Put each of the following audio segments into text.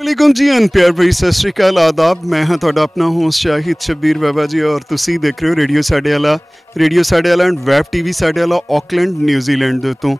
ਵਾਲੇਕੁਮ ਜੀ ਐਨ ਪਿਆਰ ਭਰੀ ਸਤਿ ਸ਼੍ਰੀ ਅਕਾਲ, ਆਦਾਬ। ਮੈਂ ਹਾਂ ਤੁਹਾਡਾ ਆਪਣਾ ਹੋਸਟ ਸ਼ਾਹਿਦ ਸ਼ਬੀਰ ਬਾਬਾ ਜੀ ਔਰ ਤੁਸੀਂ ਦੇਖ ਰਹੇ ਹੋ ਰੇਡੀਓ ਸਾਡੇ ਵਾਲਾ ਰੇਡੀਓ ਸਾਡੇ ਵਾਲਾ ਐਂਡ ਵੈਬ ਟੀਵੀ ਸਾਡੇ ਵਾਲਾ ਆਕਲੈਂਡ ਨਿਊਜ਼ੀਲੈਂਡ ਦੇ ਤੋਂ।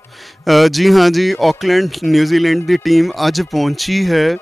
ਜੀ ਹਾਂ ਜੀ ਆਕਲੈਂਡ ਨਿਊਜ਼ੀਲੈਂਡ ਦੀ ਟੀਮ ਅੱਜ ਪਹੁੰਚੀ ਹੈ।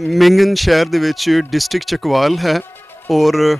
ਮਿੰਗਨ ਸ਼ਹਿਰ ਦੇ ਵਿੱਚ ਡਿਸਟ੍ਰਿਕਟ ਚਕਵਾਲ ਹੈ ਔਰ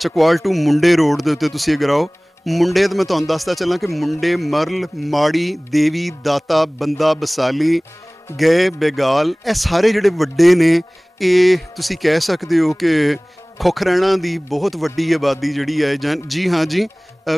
ਚਕਵਾਲ ਟੂ ਮੁੰਡੇ ਰੋਡ ਦੇ ਉੱਤੇ ਤੁਸੀਂ ਅਗਰ ਆਓ। ਮੁੰਡੇ ਤੇ ਮੈਂ ਤੁਹਾਨੂੰ ਦੱਸਦਾ ਚੱਲਾਂ ਕਿ ਮੁੰਡੇ ਮਰਲ, ਮਾੜੀ, ਦੇਵੀ, ਦਾਤਾ, ਬੰਦਾ, ਬਸਾਲੀ ਗਏ, ਬੇਗਾਲ, ਇਹ ਸਾਰੇ ਜਿਹੜੇ ਵੱਡੇ ਨੇ, ਇਹ ਤੁਸੀਂ ਕਹਿ ਸਕਦੇ ਹੋ ਕਿ ਖੋਖਰਾਣਾ ਦੀ ਬਹੁਤ ਵੱਡੀ ਆਬਾਦੀ ਜਿਹੜੀ ਹੈ, ਜਾਂ ਜੀ ਹਾਂ ਜੀ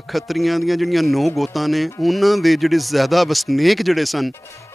ਖੱਤਰੀਆਂ ਦੀਆਂ ਜਿਹੜੀਆਂ ਨੌ ਗੋਤਾਂ ਨੇ, ਉਹਨਾਂ ਦੇ ਜਿਹੜੇ ਜ਼ਿਆਦਾ ਵਸਨੀਕ ਜਿਹੜੇ ਸਨ,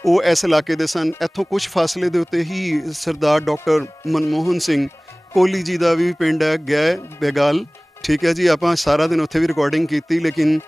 ਉਹ ਇਸ ਇਲਾਕੇ ਦੇ ਸਨ। ਇੱਥੋਂ ਕੁਝ ਫਾਸਲੇ ਦੇ ਉੱਤੇ ਹੀ ਸਰਦਾਰ ਡਾਕਟਰ ਮਨਮੋਹਨ ਸਿੰਘ ਕੋਹਲੀ ਜੀ ਦਾ ਵੀ ਪਿੰਡ ਹੈ ਗੈ ਬੇਗਾਲ। ਠੀਕ ਹੈ ਜੀ, ਆਪਾਂ ਸਾਰਾ ਦਿਨ ਉੱਥੇ ਵੀ ਰਿਕਾਰਡਿੰਗ ਕੀਤੀ, ਲੇਕਿਨ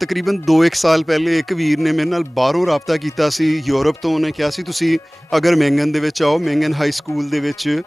ਤਕਰੀਬਨ 2-1 ਸਾਲ ਪਹਿਲੇ ਇੱਕ ਵੀਰ ਨੇ ਮੇਰੇ ਨਾਲ ਬਾਹਰੋਂ ਰਾਬਤਾ ਕੀਤਾ ਸੀ ਯੂਰਪ ਤੋਂ। ਉਹਨੇ ਕਿਹਾ ਸੀ, ਤੁਸੀਂ ਅਗਰ ਮੈਂਗਨ ਦੇ ਵਿੱਚ ਆਓ, ਮੈਂਗਨ ਹਾਈ ਸਕੂਲ ਦੇ ਵਿੱਚ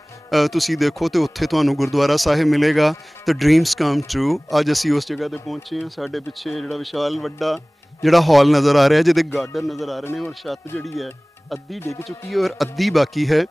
ਤੁਸੀਂ ਦੇਖੋ ਤੇ ਉੱਥੇ ਤੁਹਾਨੂੰ ਗੁਰਦੁਆਰਾ ਸਾਹਿਬ ਮਿਲੇਗਾ। ਤੇ ਡ੍ਰੀਮਸ ਕਮ ਟਰੂ ਅੱਜ ਅਸੀਂ ਉਸ ਜਗ੍ਹਾ ਤੇ ਪਹੁੰਚੇ ਹਾਂ, ਸਾਡੇ ਪਿੱਛੇ ਜਿਹੜਾ ਵਿਸ਼ਾਲ ਵੱਡਾ ਜਿਹੜਾ ਹਾਲ ਨਜ਼ਰ ਆ ਰਿਹਾ, ਜਿਹਦੇ ਗਾਰਡਨ ਨਜ਼ਰ ਆ ਰਹੇ ਨੇ ਔਰ ਛੱਤ ਜਿਹੜੀ ਹੈ ਅੱਧੀ ਡਿੱਗ ਚੁੱਕੀ ਹੈ ਔਰ ਅੱਧੀ ਬਾਕੀ ਹੈ।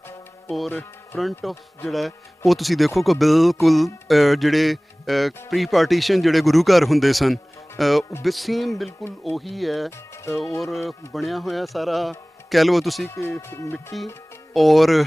ਔਰ ਫਰੰਟ ਆਫ ਜਿਹੜਾ ਹੈ, ਉਹ ਤੁਸੀਂ ਦੇਖੋ ਕਿ ਬਿਲਕੁਲ ਜਿਹੜੇ ਪ੍ਰੀ ਪਾਰਟੀਸ਼ਨ ਜਿਹੜੇ ਗੁਰੂ ਘਰ ਹੁੰਦੇ ਸਨ ਸੇਮ ਬਿਲਕੁਲ ਉਹੀ ਹੈ ਔਰ ਬਣਿਆ ਹੋਇਆ ਸਾਰਾ, ਕਹਿ ਲਓ ਤੁਸੀਂ ਕਿ ਮਿੱਟੀ ਔਰ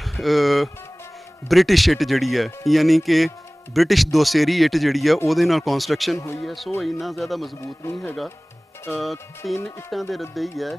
ਬ੍ਰਿਟਿਸ਼ ਇੱਟ ਜਿਹੜੀ ਹੈ, ਯਾਨੀ ਕਿ ਬ੍ਰਿਟਿਸ਼ ਦੋਸੇਰੀ ਇੱਟ ਜਿਹੜੀ ਹੈ, ਉਹਦੇ ਨਾਲ ਕੰਸਟਰਕਸ਼ਨ ਹੋਈ ਹੈ, ਸੋ ਇੰਨਾ ਜ਼ਿਆਦਾ ਮਜ਼ਬੂਤ ਨਹੀਂ ਹੈਗਾ। ਤਿੰਨ ਇੱਟਾਂ ਦੇ ਰੱਦੇ ਹੀ ਹੈ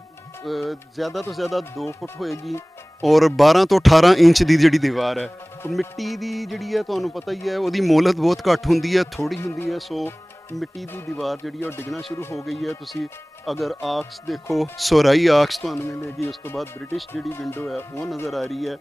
ਜ਼ਿਆਦਾ ਤੋਂ ਜ਼ਿਆਦਾ 2 ਫੁੱਟ ਹੋਏਗੀ ਔਰ 12 ਤੋਂ 18 ਇੰਚ ਦੀ ਜਿਹੜੀ ਦੀਵਾਰ ਹੈ, ਉਹ ਮਿੱਟੀ ਦੀ ਜਿਹੜੀ ਹੈ ਤੁਹਾਨੂੰ ਪਤਾ ਹੀ ਹੈ, ਉਹਦੀ ਮੋਹਲਤ ਬਹੁਤ ਘੱਟ ਹੁੰਦੀ ਹੈ ਥੋੜੀ ਹੁੰਦੀ ਹੈ, ਸੋ ਮਿੱਟੀ ਦੀ ਦੀਵਾਰ ਜਿਹੜੀ ਹੈ ਉਹ ਡਿੱਗਣਾ ਸ਼ੁਰੂ ਹੋ ਗਈ ਹੈ। ਤੁਸੀਂ ਅਗਰ ਆਕਸ ਦੇਖੋ, ਸੋਰਾਈ ਆਕਸ ਤੁਹਾਨੂੰ ਮਿਲੇਗੀ, ਉਸ ਤੋਂ ਬਾਅਦ ਬ੍ਰਿਟਿਸ਼ ਜਿਹੜੀ ਵਿੰਡੋ ਹੈ, ਉਹ ਨਜ਼ਰ ਆ ਰਹੀ ਹੈ।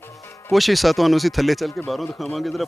ਕੁਛ ਹਿੱਸਾ ਤੁਹਾਨੂੰ ਅਸੀਂ ਥੱਲੇ ਚੱਲ ਕੇ ਬਾਹਰੋਂ ਦਿਖਾਵਾਂਗੇ, ਜ਼ਰਾ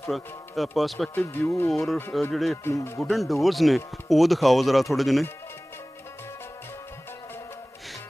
ਪਰਸਪੈਕਟਿਵ ਵਿਊ ਔਰ ਜਿਹੜੇ ਵੁਡਨ ਡੋਰਸ ਨੇ, ਉਹ ਦਿਖਾਓ ਜ਼ਰਾ ਥੋੜੇ ਜਿਹੇ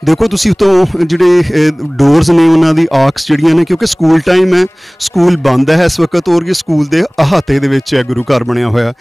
ਦੇਖੋ ਤੁਸੀਂ ਉਤੋਂ ਜਿਹੜੇ ਡੋਰਸ ਨੇ ਉਹਨਾਂ ਦੀ ਆਕਸ ਜਿਹੜੀਆਂ ਨੇ, ਕਿਉਂਕਿ ਸਕੂਲ ਟਾਈਮ ਹੈ ਸਕੂਲ ਬੰਦ ਹੈ ਇਸ ਵਕਤ ਔਰ ਇਹ ਸਕੂਲ ਦੇ ਅਹਾਤੇ ਦੇ ਵਿੱਚ ਹੈ ਗੁਰੂ ਘਰ ਬਣਿਆ ਹੋਇਆ।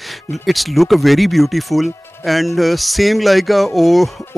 It's look very beautiful and same like a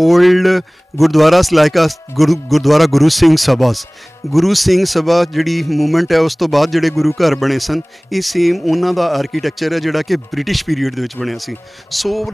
old gurdwaras like a gurdwara Guru Singh Sabhas Guru Singh Sabha ਜਿਹੜੀ ਮੂਵਮੈਂਟ ਹੈ, ਉਸ ਤੋਂ ਬਾਅਦ ਜਿਹੜੇ ਗੁਰੂ ਘਰ ਬਣੇ ਸਨ, ਇਹ ਸੇਮ ਉਹਨਾਂ ਦਾ ਆਰਕੀਟੈਕਚਰ ਹੈ ਜਿਹੜਾ ਕਿ ਬ੍ਰਿਟਿਸ਼ ਪੀਰੀਅਡ ਦੇ ਵਿੱਚ ਬਣਿਆ ਸੀ। ਸੋ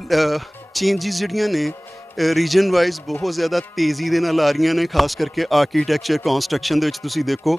ਚੇਂਜਸ ਜਿਹੜੀਆਂ ਨੇ ਰੀਜਨ ਵਾਈਜ਼ ਬਹੁਤ ਜ਼ਿਆਦਾ ਤੇਜ਼ੀ ਦੇ ਨਾਲ ਆ ਰਹੀਆਂ ਨੇ, ਖਾਸ ਕਰਕੇ ਆਰਕੀਟੈਕਚਰ ਕੰਸਟਰਕਸ਼ਨ ਦੇ ਵਿੱਚ ਤੁਸੀਂ ਦੇਖੋ।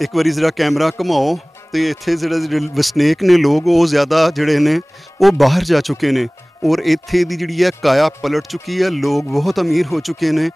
ਇੱਕ ਵਾਰੀ ਜ਼ਰਾ ਕੈਮਰਾ ਘੁਮਾਓ ਤੇ ਇੱਥੇ ਜਿਹੜੇ ਜਿਹੜੇ ਵਸਨੀਕ ਨੇ ਲੋਕ, ਉਹ ਜ਼ਿਆਦਾ ਜਿਹੜੇ ਨੇ, ਉਹ ਬਾਹਰ ਜਾ ਚੁੱਕੇ ਨੇ। ਔਰ ਇੱਥੇ ਦੀ ਜਿਹੜੀ ਹੈ ਕਾਇਆ ਪਲਟ ਚੁੱਕੀ ਹੈ, ਲੋਕ ਬਹੁਤ ਅਮੀਰ ਹੋ ਚੁੱਕੇ ਨੇ।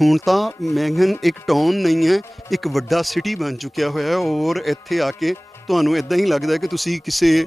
ਹੁਣ ਤਾਂ ਮੈਂਗਨ ਇੱਕ ਟਾਊਨ ਨਹੀਂ ਹੈ, ਇੱਕ ਵੱਡਾ ਸਿਟੀ ਬਣ ਚੁੱਕਿਆ ਹੋਇਆ ਹੈ ਔਰ ਇੱਥੇ ਆ ਕੇ ਤੁਹਾਨੂੰ ਇਦਾਂ ਹੀ ਲੱਗਦਾ ਕਿ ਤੁਸੀਂ ਕਿਸੇ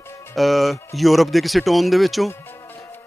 ਯੂਰਪ ਦੇ ਕਿਸੇ ਟਾਊਨ ਦੇ ਵਿੱਚੋਂ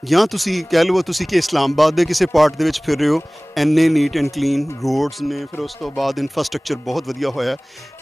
ਜਾਂ ਤੁਸੀਂ ਕਹਿ ਲਓ ਤੁਸੀਂ ਕਿ ਇਸਲਾਮਾਬਾਦ ਦੇ ਕਿਸੇ ਪਾਰਟ ਦੇ ਵਿੱਚ ਫਿਰ ਰਹੇ ਹੋ ਐਨੇ ਨੀਟ ਐਂਡ ਕਲੀਨ ਰੋਡਸ ਨੇ, ਫਿਰ ਉਸ ਤੋਂ ਬਾਅਦ ਇਨਫਰਾਸਟ੍ਰਕਚਰ ਬਹੁਤ ਵਧੀਆ ਹੋਇਆ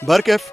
ਬਰਕੈਫ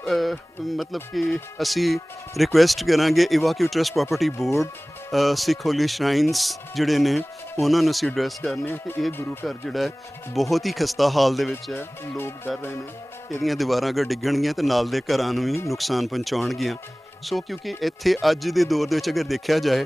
ਮਤਲਬ ਕਿ ਅਸੀਂ ਰਿਕੁਐਸਟ ਕਰਾਂਗੇ evacuee trust property board Sikh holy shrines ਜਿਹੜੇ ਨੇ, ਉਹਨਾਂ ਨੂੰ ਅਸੀਂ ਐਡਰੈਸ ਕਰਨੇ ਆ ਕਿ ਇਹ ਗੁਰੂ ਘਰ ਜਿਹੜਾ ਹੈ, ਬਹੁਤ ਹੀ ਖਸਤਾ ਹਾਲ ਦੇ ਵਿੱਚ ਹੈ। ਲੋਕ ਡਰ ਰਹੇ ਨੇ, ਇਹਦੀਆਂ ਦੀਵਾਰਾਂ ਅਗਰ ਡਿੱਗਣਗੀਆਂ ਤੇ ਨਾਲ ਦੇ ਘਰਾਂ ਨੂੰ ਵੀ ਨੁਕਸਾਨ ਪਹੁੰਚਾਉਣਗੀਆਂ। ਸੋ ਕਿਉਂਕਿ ਇੱਥੇ ਅੱਜ ਦੇ ਦੌਰ ਦੇ ਵਿੱਚ ਅਗਰ ਦੇਖਿਆ ਜਾਏ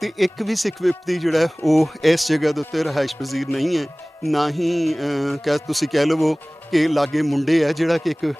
ਤੇ ਇੱਕ ਵੀ ਸਿੱਖ ਵਿਪਤੀ ਜਿਹੜਾ ਉਹ ਇਸ ਜਗ੍ਹਾ ਦੇ ਉੱਤੇ ਰਹਾਇਸ਼ ਪਜ਼ੀਰ ਨਹੀਂ ਹੈ ਨਾ ਹੀ ਅਹ, ਕਹਿ ਤੁਸੀਂ ਕਹਿ ਲਵੋ ਕਿ ਲਾਗੇ ਮੁੰਡੇ ਹੈ ਜਿਹੜਾ ਕਿ ਇੱਕ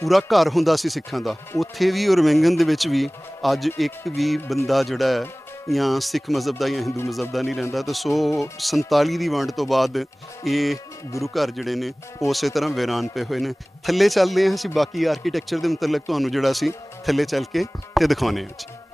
ਪੂਰਾ ਘਰ ਹੁੰਦਾ ਸੀ ਸਿੱਖਾਂ ਦਾ। ਉੱਥੇ ਵੀ ਔਰ ਵੈਂਗਨ ਦੇ ਵਿੱਚ ਵੀ ਅੱਜ ਇੱਕ ਵੀ ਬੰਦਾ ਜਿਹੜਾ ਹੈ ਜਾਂ ਸਿੱਖ ਮਜ਼ਹਬ ਦਾ ਜਾਂ ਹਿੰਦੂ ਮਜ਼ਹਬ ਦਾ ਨਹੀਂ ਰਹਿੰਦਾ। ਤੇ ਸੋ 47 ਦੀ ਵੰਡ ਤੋਂ ਬਾਅਦ ਇਹ ਗੁਰੂ ਘਰ ਜਿਹੜੇ ਨੇ ਉਹ ਉਸੇ ਤਰ੍ਹਾਂ ਵੀਰਾਨ ਪਏ ਹੋਏ ਨੇ। ਥੱਲੇ ਚੱਲਦੇ ਹਾਂ ਅਸੀਂ ਬਾਕੀ ਆਰਕੀਟੈਕਚਰ ਦੇ ਮੁਤਲਕ ਤੁਹਾਨੂੰ ਜਿਹੜਾ ਸੀ ਥੱਲੇ ਚੱਲ ਕੇ ਤੇ ਦਿਖਾਉਨੇ ਹਾਂ ਜੀ।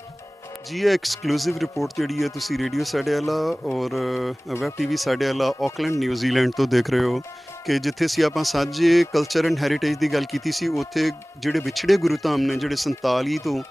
ਜੀ, ਇਹ ਐਕਸਕਲੂਸਿਵ ਰਿਪੋਰਟ ਜਿਹੜੀ ਹੈ ਤੁਸੀਂ ਰੇਡੀਓ ਸਾਡੇ ਵਾਲਾ ਔਰ ਵੈਬ ਟੀਵੀ ਸਾਡੇ ਵਾਲਾ ਆਕਲੈਂਡ ਨਿਊਜ਼ੀਲੈਂਡ ਤੋਂ ਦੇਖ ਰਹੇ ਹੋ ਕਿ ਜਿੱਥੇ ਸੀ ਆਪਾਂ ਸਾਂਝੇ ਕਲਚਰ ਐਂਡ ਹੈਰੀਟੇਜ ਦੀ ਗੱਲ ਕੀਤੀ ਸੀ, ਉੱਥੇ ਜਿਹੜੇ ਵਿਛੜੇ ਗੁਰੂ ਧਾਮ ਨੇ, ਜਿਹੜੇ 47 ਤੋਂ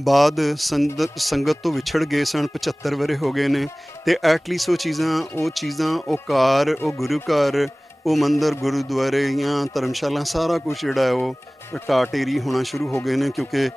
ਬਾਅਦ ਸੰਦ- ਸੰਗਤ ਤੋਂ ਵਿਛੜ ਗਏ ਸਨ 75 ਵਰੇ ਹੋ ਗਏ ਨੇ ਤੇ ਐਟਲੀਸਟ ਉਹ ਚੀਜ਼ਾਂ ਉਹ ਚੀਜ਼ਾਂ, ਉਹ ਕਾਰ, ਉਹ ਗੁਰੂ ਘਰ ਉਹ ਮੰਦਰ ਗੁਰਦੁਆਰੇ ਜਾਂ ਧਰਮਸ਼ਾਲਾ ਸਾਰਾ ਕੁਝ ਜਿਹੜਾ ਹੈ ਉਹ ਟਾਟੇਰੀ ਹੋਣਾ ਸ਼ੁਰੂ ਹੋ ਗਏ ਨੇ ਕਿਉਂਕਿ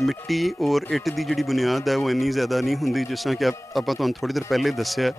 ਮਿੱਟੀ ਔਰ ਇੱਟ ਦੀ ਜਿਹੜੀ ਬੁਨਿਆਦ ਹੈ ਉਹ ਇੰਨੀ ਜ਼ਿਆਦਾ ਨਹੀਂ ਹੁੰਦੀ ਜਿਸ ਤਰ੍ਹਾਂ ਕਿ ਆਪਾਂ ਤੁਹਾਨੂੰ ਥੋੜੀ ਦੇਰ ਪਹਿਲੇ ਦੱਸਿਆ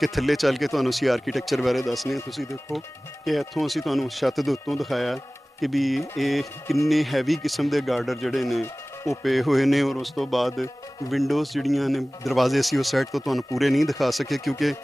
ਕਿ ਥੱਲੇ ਚੱਲ ਕੇ ਤੁਹਾਨੂੰ ਅਸੀਂ ਆਰਕੀਟੈਕਚਰ ਬਾਰੇ ਦੱਸਨੇ ਹਾਂ। ਤੁਸੀਂ ਦੇਖੋ ਕਿ ਇੱਥੋਂ ਅਸੀਂ ਤੁਹਾਨੂੰ ਛੱਤ ਦੇ ਉੱਤੋਂ ਦਿਖਾਇਆ ਕਿ ਵੀ ਇਹ ਕਿੰਨੇ ਹੈਵੀ ਕਿਸਮ ਦੇ ਗਾਰਡਰ ਜਿਹੜੇ ਨੇ ਉਹ ਪਏ ਹੋਏ ਨੇ ਔਰ ਉਸ ਤੋਂ ਬਾਅਦ ਵਿੰਡੋਜ਼ ਜਿਹੜੀਆਂ ਨੇ, ਦਰਵਾਜ਼ੇ ਅਸੀਂ ਉਸ ਸਾਈਡ ਤੋਂ ਤੁਹਾਨੂੰ ਪੂਰੇ ਨਹੀਂ ਦਿਖਾ ਸਕੇ ਕਿਉਂਕਿ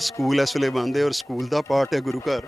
ਸਕੂਲ ਇਸ ਵੇਲੇ ਬੰਦ ਹੈ ਔਰ ਸਕੂਲ ਦਾ ਪਾਰਟ ਹੈ ਗੁਰੂ ਘਰ।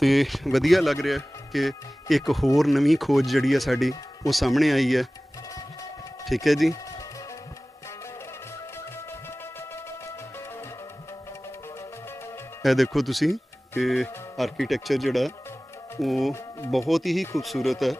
ਤੇ ਵਧੀਆ ਲੱਗ ਰਿਹਾ ਕਿ ਇੱਕ ਹੋਰ ਨਵੀਂ ਖੋਜ ਜਿਹੜੀ ਹੈ ਸਾਡੀ, ਉਹ ਸਾਹਮਣੇ ਆਈ ਹੈ। ਠੀਕ ਹੈ ਜੀ। ਇਹ ਦੇਖੋ ਤੁਸੀਂ ਕਿ ਆਰਕੀਟੈਕਚਰ ਜਿਹੜਾ, ਉਹ ਬਹੁਤ ਹੀ ਖੂਬਸੂਰਤ ਹੈ।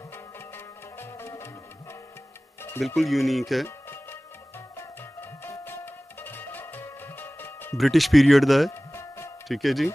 ਬਿਲਕੁਲ ਯੂਨੀਕ ਹੈ। ਬ੍ਰਿਟਿਸ਼ ਪੀਰੀਅਡ ਦਾ ਹੈ। ਠੀਕ ਹੈ ਜੀ।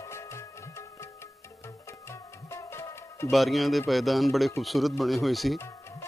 ਬਾਰੀਆਂ ਦੇ ਪੈਦਾਨ ਬੜੇ ਖੂਬਸੂਰਤ ਬਣੇ ਹੋਏ ਸੀ,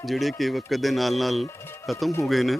ਜਿਹੜੇ ਕਿ ਵਕਤ ਦੇ ਨਾਲ ਨਾਲ ਖਤਮ ਹੋ ਗਏ ਨੇ।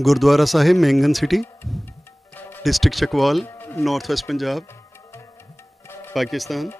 Gurdwara Sahib, Mangan city, district Chakwal. North west Punjab Pakistan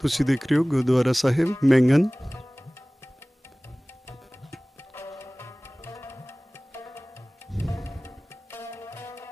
ਤੁਸੀਂ ਦੇਖ ਰਹੇ ਹੋ ਗੁਰਦੁਆਰਾ ਸਾਹਿਬ ਮੈਂਗਨ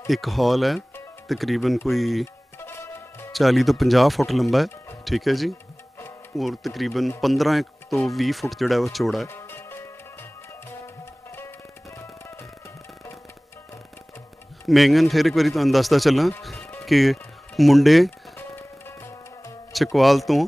ਇੱਕ ਹਾਲ ਹੈ, ਤਕਰੀਬਨ ਕੋਈ 40 ਤੋਂ 50 ਫੁੱਟ ਲੰਬਾ ਹੈ, ਠੀਕ ਹੈ ਜੀ। ਔਰ ਤਕਰੀਬਨ 15 ਤੋਂ 20 ਫੁੱਟ ਜਿਹੜਾ ਉਹ ਚੌੜਾ ਹੈ। ਮੈਂਗਨ ਫਿਰ ਇੱਕ ਵਾਰੀ ਤੁਹਾਨੂੰ ਦੱਸਦਾ ਚੱਲਾਂ ਕਿ ਮੁੰਡੇ ਚਕਵਾਲ ਤੋਂ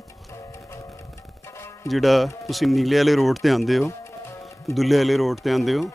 ਜਿਹੜਾ ਤੁਸੀਂ ਨੀਲੇ ਵਾਲੇ ਰੋਡ ਤੇ ਆਉਂਦੇ ਹੋ, ਦੁੱਲੇ ਵਾਲੇ ਰੋਡ ਤੇ ਆਉਂਦੇ ਹੋ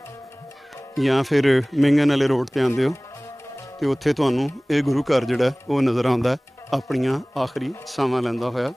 ਜਾਂ ਫਿਰ ਮੈਂਗਨ ਵਾਲੇ ਰੋਡ ਤੇ ਆਉਂਦੇ ਹੋ ਤੇ ਉੱਥੇ ਤੁਹਾਨੂੰ ਇਹ ਗੁਰੂ ਘਰ ਜਿਹੜਾ ਉਹ ਨਜ਼ਰ ਆਉਂਦਾ ਆਪਣੀਆਂ ਆਖਰੀ ਸਾਵਾਂ ਲੈਂਦਾ ਹੋਇਆ।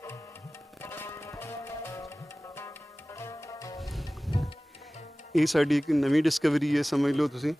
ਇਹ ਸਾਡੀ ਇੱਕ ਨਵੀਂ ਡਿਸਕਵਰੀ ਹੈ, ਸਮਝ ਲਓ ਤੁਸੀਂ।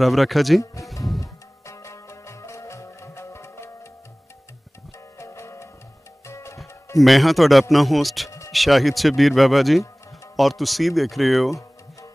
ਰੱਬ ਰੱਖਾ ਜੀ ਮੈਂ ਹਾਂ ਤੁਹਾਡਾ ਆਪਣਾ ਹੋਸਟ ਸ਼ਾਹਿਦ ਸ਼ਬੀਰ ਬਾਬਾ ਜੀ ਔਰ ਤੁਸੀਂ ਦੇਖ ਰਹੇ ਹੋ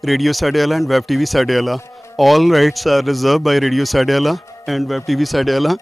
ਰੇਡੀਓ ਸਾਡੇ ਵਾਲਾ ਐਂਡ ਵੈਬ ਟੀਵੀ ਸਾਡੇ ਵਾਲਾ all rights are reserve by radio ਸਾਡੇ ਵਾਲਾ ਐਂਡ ਵੈਬ ਟੀਵੀ ਸਾਡੇ ਵਾਲਾ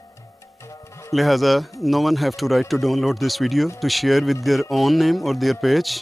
लिहाजा no one have to right to download this video to share with their own name or their page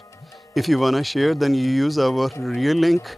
if you wanna share then you use our real link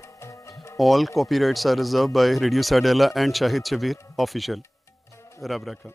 all copyrights are reserved by radio sadela and shahid shabir official rab rakha